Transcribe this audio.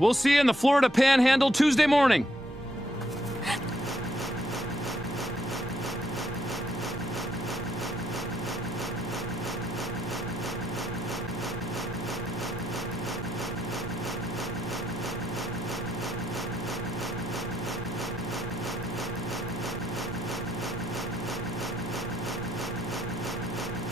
We'll see you in the Florida Panhandle Tuesday morning.